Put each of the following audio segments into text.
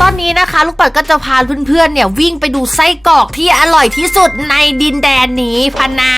ตอนนี้นะคะลูกปัดก็จะพาเพื่อนๆเนี่ยวิ่งไปดูไส้กรอกที่อร่อยที่สุดในดินแดนนี้พนา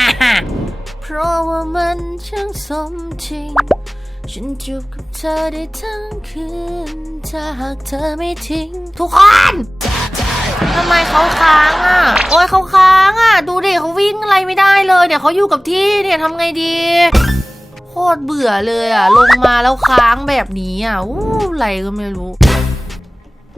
เพราะว่ามันช่างสมจริง ฉันจูบกับเธอได้ทั้งคืนถ้าหากเธอไม่ทิ้ง ทุกคนทำไมเขาค้างอะ โอ้ยเขาค้างอะ ดูดิเขาวิ่งอะไรไม่ได้เลยเนี่ยเขาอยู่กับที่เนี่ยทำไงดีโคตรเบื่อเลยอะ ลงมาแล้วค้างแบบนี้อะอู้อะไรก็ไม่รู้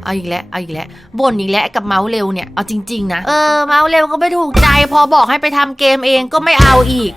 เอาอีกแล้วเอาอีกแล้วบ่นอีกแล้วกับเมาส์เร็วเนี่ย เอาจริง ๆ นะ เออ เมาส์เร็วก็ไม่ถูกใจ พอบอกให้ไปทำเกมเองก็ไม่เอาอีก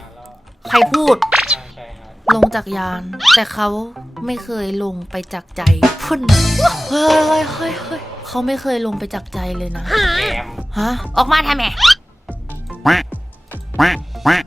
ใครพูด ลงจากยาน แต่เขาไม่เคยลงไปจากใจพุ่นนะเฮ้ยเฮ้ยเฮ้ยเขาไม่เคยลงไปจากใจเลยนะแอมฮะ ออกมาทำไม quack, quack, quack.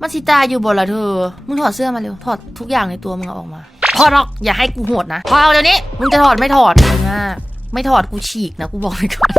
มันสิตายอยู่บนละเธอ มึงถอดเสื้อมาเร็ว ถอดทุกอย่างในตัวมึงเอาออกมา พอหรอก อย่าให้กูโหดนะ พอเอาเดี๋ยวนี้ มึงจะถอดไม่ถอดมึงอะไม่ถอดกูฉีกนะ กูบอกไปก่อน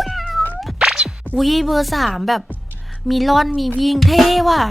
อุ้ยเบอร์สามแบบ มีร่อนมีวิ่งเท่ว่ะ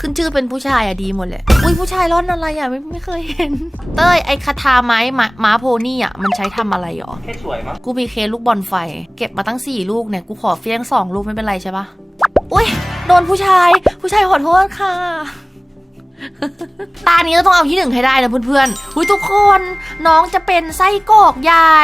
ขึ้นชื่อเป็นผู้ชายอะดีหมดเลยอุ้ยผู้ชายร่อนอะไรอะไม่ไม่เคยเห็น เต้ยไอคาทาไม้ม้าม้าโพนี่อะมันใช้ทำอะไรหรอ แค่สวยมั้งกูมีเคสลูกบอลไฟ เก็บมาตั้งสี่ลูกเนี่ย กูขอเฟี้ยงสองลูกไม่เป็นไรใช่ปะอุ้ยโดนผู้ชาย ผู้ชายขอโทษค่ะ ตานี้เราต้องเอาที่หนึ่งให้ได้นะเพื่อนๆอุ้ยทุกคนน้องจะเป็นไส้กรอกใหญ่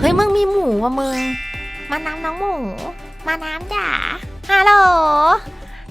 เฮ้ยมึงมีหมูว่ะมึง มาน้ำน้องหมู มาน้ำจ๋าฮัลโหล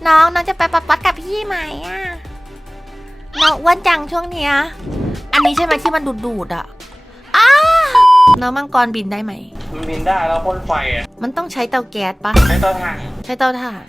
น้องน้องจะไปปัดปัดกับพี่ไหมอะน้องอ้วนจังช่วงเนี้ย อันนี้ใช่ไหมที่มันดูดดูดๆอะอ้าน้องมังกรบินได้ไหม มันบินได้แล้วพ่นไฟอะมันต้องใช้เตาแก๊สปะ ใช้เตาถ่านใช้เตาถ่าน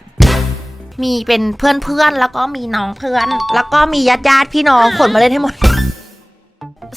มีเป็นเพื่อนเพื่อนๆแล้วก็มีน้องเพื่อน แล้วก็มีญาติญาติๆพี่น้องขนมาเล่นให้หมด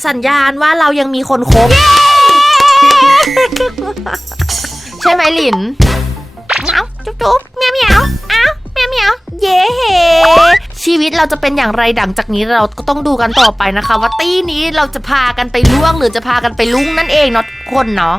สัญญาณว่าเรายังมีคนครบใช่ไหมหลินเอ้าจุ๊บจุ๊บเมียวเมียวเอ้าเมียวเมียวเย้เฮชีวิตเราจะเป็นอย่างไรดังจากนี้เราก็ต้องดูกันต่อไปนะคะ ว่าตี้นี้เราจะพากันไปล่วงหรือจะพากันไปลุ่งนั่นเองเนาะทุกคนเนาะ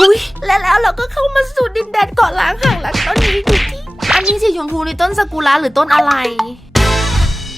อุ้ยและแล้วเราก็เข้ามาสู่ดินแดนเกาะล้างห่างหลังต้นนี้อยู่ที่อันนี้สีชมพูนี่ต้นซากุระหรือต้นอะไร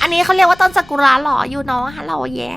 อันนี้เขาเรียกว่าต้นซากุระเหรออยู่เนาะฮัลโหลแย่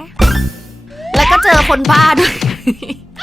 แล้วก็เจอคนบ้าด้วย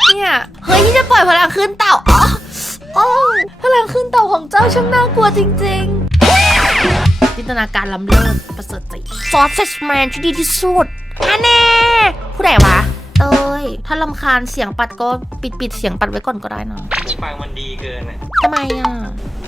เนี่ยเฮ้ยนี่จะปล่อยพลังขึ้นเต่าอ๋อโอ้พลังขึ้นเต่าของเจ้าช่างน่ากลัวจริงๆ จินตนาการล้ำเลิศประเสริฐสีซอสเซจแมนที่ดีที่สุดอันแน่ผู้ใดวะเอ้ยถ้าลำคาญเสียงปัดก็ปิดปิดเสียงปัดไว้ก่อนก็ได้นะหูฟังมันดีเกินอะทำไมอะ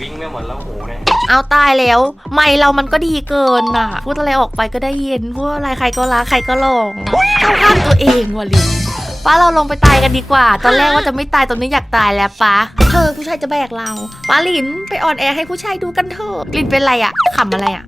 วิ่งไม่หมดแล้วหูเนี่ยเอาตายแล้ว ไม่เรามันก็ดีเกินน่ะ พูดอะไรออกไปก็ได้ยินพูดอะไรใครก็รักใครก็ลงเข้าข้างตัวเองว่ะลิน ป้าเราลงไปตายกันดีกว่า ตอนแรกว่าจะไม่ตายตอนนี้อยากตายแล้วป้าเธอผู้ชายจะแบกเราป้าลินไปออนแอร์ให้ผู้ชายดูกันเถอะลินเป็นไรอะขำอะไรอะ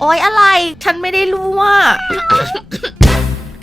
โอ๊ยอะไร ฉันไม่ได้รู้ว่า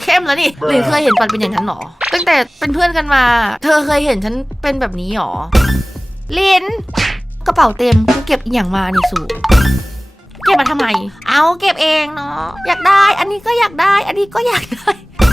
เข้มแล้วนี่ลินเคยเห็นปันเป็นอย่างนั้นหรอ ตั้งแต่เป็นเพื่อนกันมา เธอเคยเห็นฉันเป็นแบบนี้หรอลินกระเป๋าเต็มกูเก็บอีหยังมานี่สูเก็บมาทำไม เอาเก็บเองเนาะอยากได้ อันนี้ก็อยากได้ อันนี้ก็อยากได้ We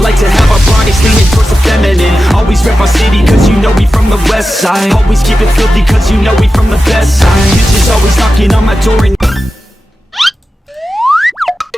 like to have our bodies leaning towards the feminine Always rep our city cause you know we from the west side Always keep it filthy cause you know we from the best side Bitches always knocking on my door and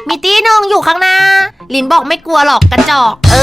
มีตีหนึ่งอยู่ข้างหน้า ลินบอกไม่กลัวหรอกกระจอก เอ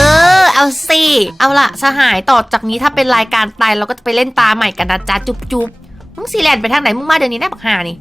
อ เอาสิ เอาละสหายต่อจากนี้ถ้าเป็นรายการตายเราก็จะไปเล่นตาใหม่กันนะจ๊ะ จุ๊บจุ๊บมึงซีแลนไปทางไหน มึงมาเดี๋ยวนี้ได้บักหานี่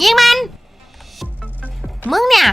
ยิงมัน มึงเนี่ย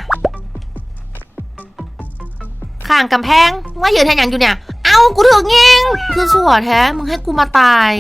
ข้างกำแพงว่ายืนแทนอย่างอยู่เนี่ย เอากูถึงยิงคือสัวแท้มึงให้กูมาตาย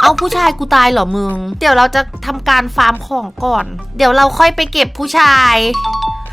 เอาผู้ชายกูตายเหรอมึง เดี๋ยวเราจะทำการฟาร์มของก่อน เดี๋ยวเราค่อยไปเก็บผู้ชาย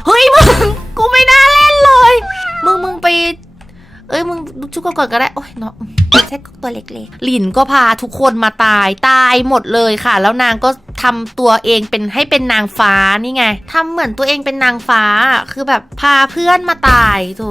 เฮ้ยมึงกูไม่น่าเล่นเลย มึงมึงไป เอ้ยมึงชุกก่อนก็ได้ โอ้ยเนาะแค่ตัวเล็กๆ หลินก็พาทุกคนมาตายตายหมดเลยค่ะ แล้วนางก็ ทำตัวเองเป็นให้เป็นนางฟ้านี่ไงทำเหมือนตัวเองเป็นนางฟ้าคือแบบพาเพื่อนมาตายโถ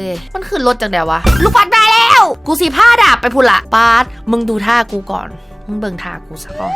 ยมันคือรถจากไหนวะ ลูกปัดได้แล้ว กูสีผ้าดาบไปพุ่นละปาดมึงดูท่ากูก่อน มึงเบิ่งท่ากูซะก่อน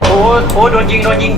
โอ้โหโดนยิงโดนยิง